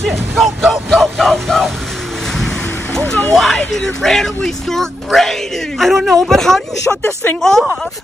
shit! Go, go, go, go, go! Oh, why did it randomly start raining? I don't know, but how do you shut this thing off?